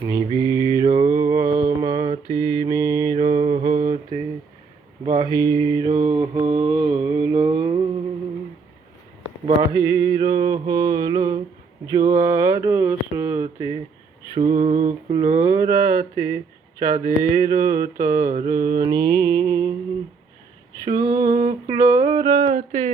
নিবিড় মাতিমির হতে বাহির হলো বাহির হলো জোয়ার স্রোতে শুক্ল রাতে চাঁদের তরণী শুক্ল রাতে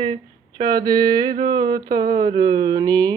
চাঁদের তরণী,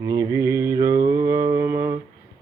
নিবিড়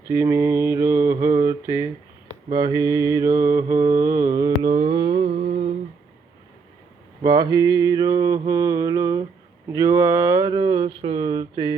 তিমির হতে বাহির হলো বাহির হলো জোয়ার স্রোতে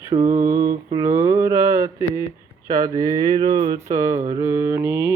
শুক্ল রাতে চাঁদের তরণী।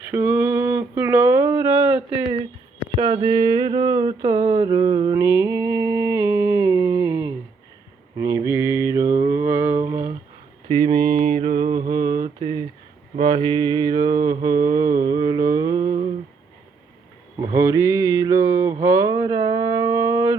শুক্ল রাতে চাঁদের তরণী। নিবিড় আমা তিমির হতে বাহির হলো। ভরিল ভরা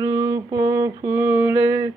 রূপ ফুলে,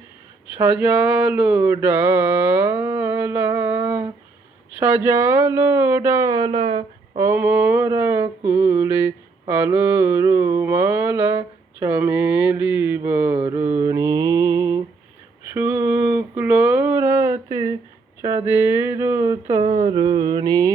সাজালো ডালা সাজালো ডালা অমরা কুলে আলোর মালা চামেলি বরণী। শুক্ল রাতে চাঁদের তরুণী,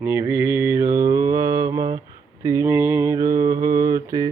নিবিড় আমা তিমির হতে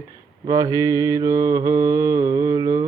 বাহির হলো।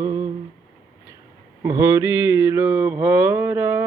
ভরিল ভরা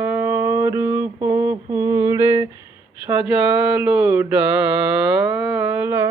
ফুলে সাজালো ডালা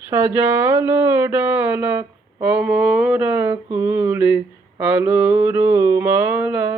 সাজালো ডালা অমরা কুলে আলোর মালা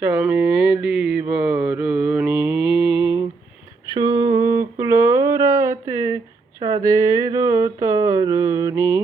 চামেলি বরণী শুক্ল রাতে চাঁদের তরণী।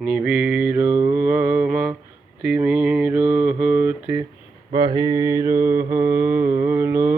নিবিড় আমা তিমির হতে বাহির হলো।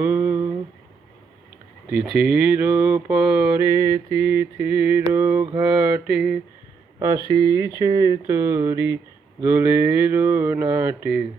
তিথির পরে তিথির ঘাটে আসিছে তরি দোলের নাটে,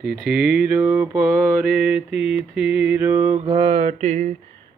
তিথির পরে তিথির ঘাটে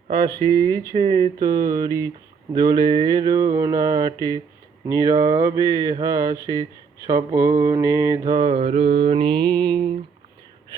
আসিছে তরি। দোলের নাটে, নীরবে হাসে স্বপনে ধরণী।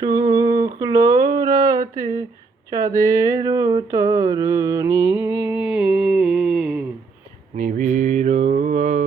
শুক্ল রাতে চাঁদের তরণী। নিবিড়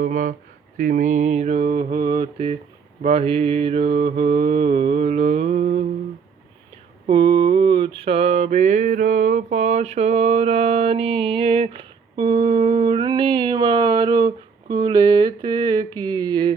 আমা তিমির হতে বাহির হলো। উৎসবের পসরা নিয়ে পূর্ণিমার কুলেতে কিয়ে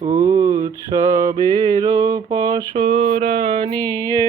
উৎসবের পসরা নিয়ে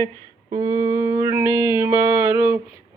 পূর্ণিমার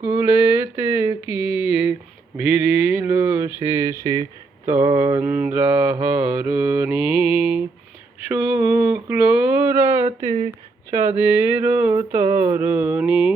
কুলেতে কিয়ে ভিড়িল শেষে তন্দ্রাহরণী। শুক্ল রাতে চাঁদের তরণী।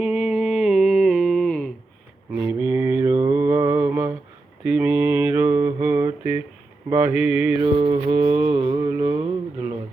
নিবিড় আমা তিমির হতে বাহির হলো ধন্যবাদ।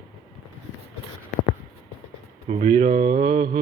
বিরহ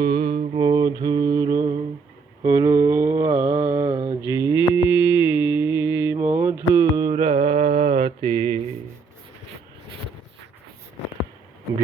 মধুর হলো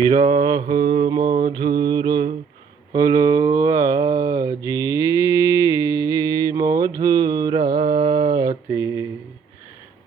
বিরহ মধুর হলো আজি মধুরাতে।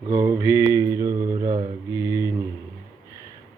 গভীর রাগিনী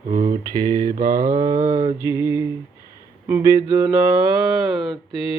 উঠে বাজি বেদনাতে।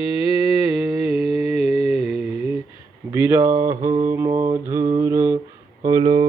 বিরহ মধুর হলো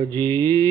আজি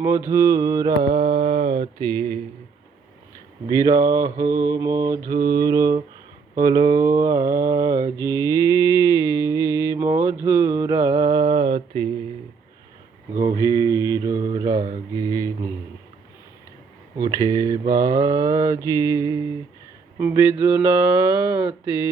মধুরাতে। বিরহ মধুর হলো আজি মধুরাতে। গভীর রাগিনী উঠে বাজি বেদনাতে।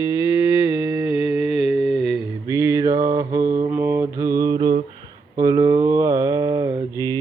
বিরহ মধুর হলো আজি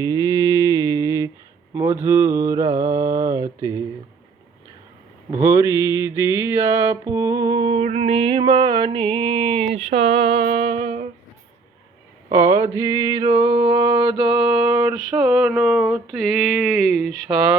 মধুরাতে। ভরি দিয়া পূর্ণিমা নিশা, অধীর দর্শন তৃষা।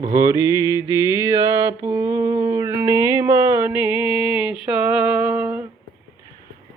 ভরি দিয়া পূর্ণিমা নিশা,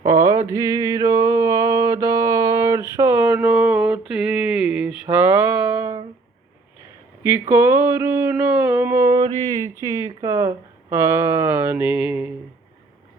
অধীর তৃষা কি করুণ মরিচিকা আনে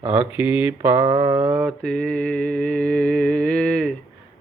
আখি পাতে।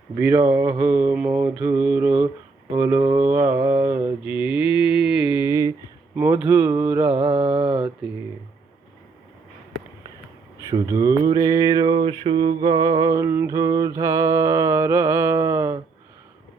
বিরহ মধুর হলো আজি মধুরাতে। সুদূরের সুগন্ধ ধারা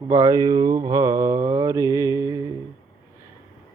বায়ু ভরে।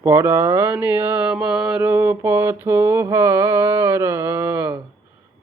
পরাণে আমার পথহারা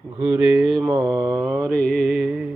ঘুরে মরে।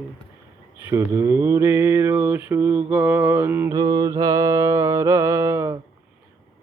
সুদূরের সুগন্ধ ধারা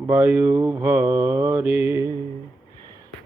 বায়ু ভরে।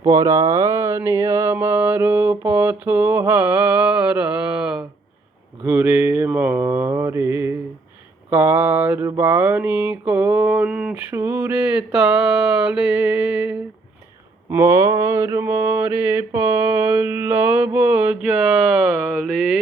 পরাণে আমার পথহারা, ঘুরে মরে। কার বাণী কোন সুরে তালে? মর মরে পল্লব জালে।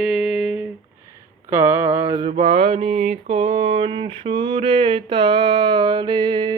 কার বাণী কোন সুরে তালে?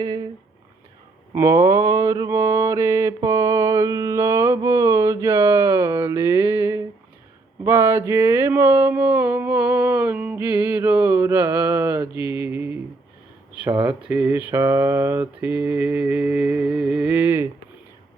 মর মরে পল্লব জালে, বাজে মম মঞ্জির রাজি। সাথে সাথে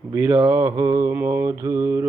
বিরহ মধুর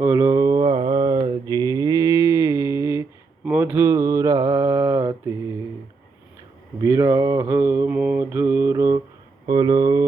হলো আজি। মধুরাতে বিরহ মধুর হলো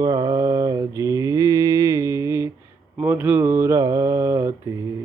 মধুরাতে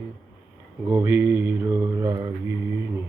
গভীর রাগিনী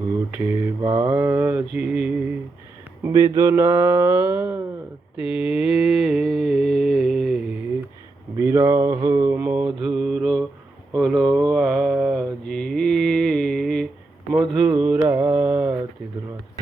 উঠে বাজি বেদনাতে। বিরহ মধুর হলো আজি মধুরাতে। ধন্যবাদ।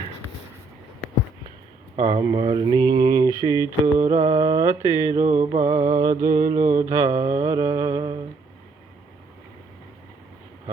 আমার নিশিত রাতের বাদল ধারা।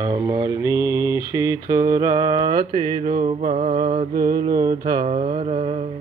আমার নিশিত রাতের বাদল ধারা।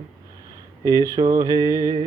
এসো হে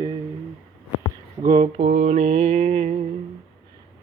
গোপনে,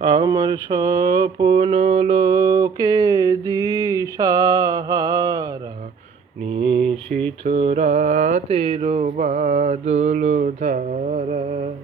আমার স্বপ্ন লোকে দিশাহারা। নিশিত রাতের বাদল ধারা।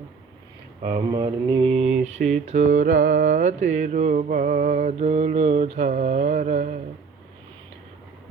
আমার নিশিত রাতের বাদল ধারা।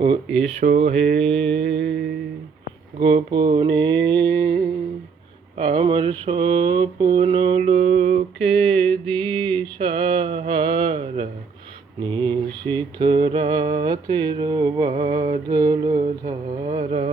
ও এসো হে গোপনে, আমার স্বপ্ন লোকে দিশাহারা। নিশিত রাতের বাদল ধারা,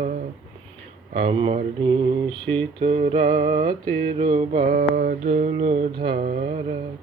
আমার নিশিত রাতের বাদল ধারা।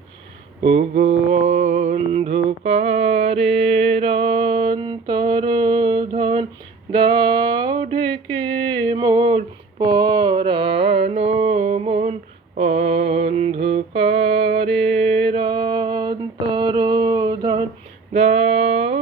ওগো অন্ধকারের অন্তর ধন দাও ঢেকে মোর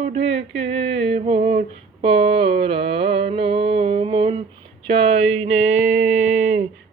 ঢেকে মোর পরানো মন চাইনে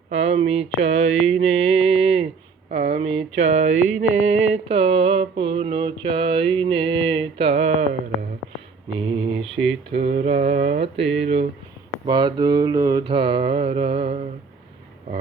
আমি চাইনে আমি চাইনে তপন চাইনে তারা। নিশিত রাতের বাদল ধারা,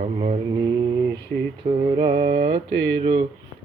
আমার নিশিত রাতের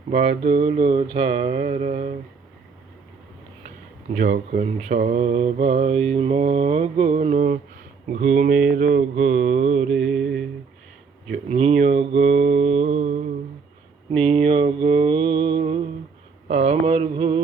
বাদল ধারা। যখন সবাই মগন ঘুমের ঘোরে নিয়োগ নিয়োগ আমার ঘুম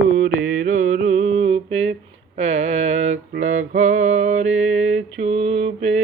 সুরের রূপে একলা ঘরে চুপে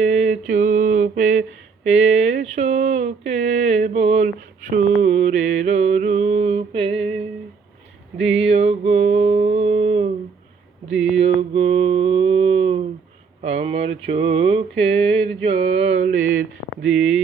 চুপে এসো কেবল সুরের রূপে। দিও গো দিও গো, আমার চোখের জলের দিও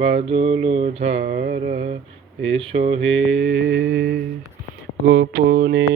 বাদল ধারা এসো হে গোপনে।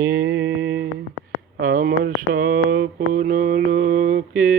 আমার স্বপ্ন লোকে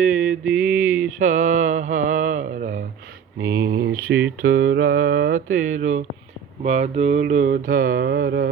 দিশাহারা নিশিত রাতের বাদল ধারা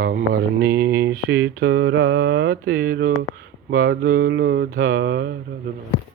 আমার নিশিত রাতের বাদল ধারা